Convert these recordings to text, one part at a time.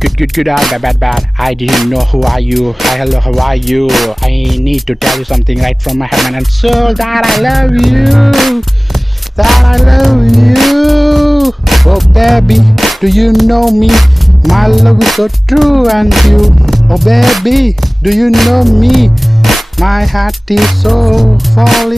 Good, good, good, ah, bad, bad, bad. I didn't know who are you. Hi, hello, how are you? I need to tell you something right from my heart and soul that I love you. That I love you. Oh, baby, do you know me? My love is so true and you. Oh, baby, do you know me? My heart is so fall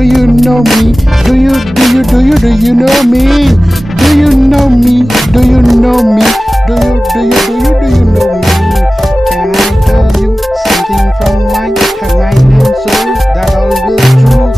Do you know me? Do you, do you, do you, do you know me? Do you know me? Do you know me? Do you, do you, do you, do you know me? Can I tell you something from my heart, mind and soul that always true?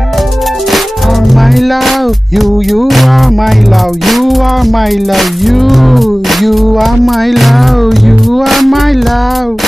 You are my love, you, you are my love, you are my love, you, you are my love, you are my love.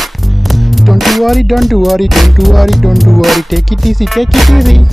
Don't worry, don't worry, don't worry, don't worry. Take it easy, take it easy.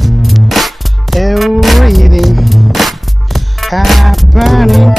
Everything happening.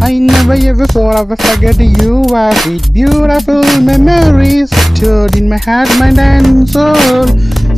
I never ever thought I would forget you. I with beautiful memories stored in my heart, mind and soul.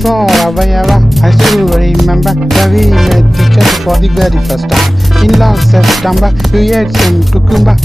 Forever ever, I still remember we met each other for the very first time in last September. You yet in Tukumba.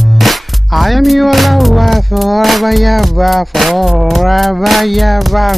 I am your lover forever ever, forever ever.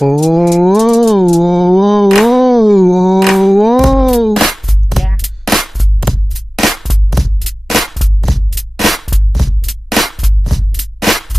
Oh, oh, oh, oh, oh, oh. Yeah.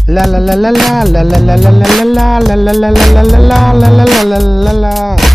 La la la la la la la la la la la la la la la la la la la La la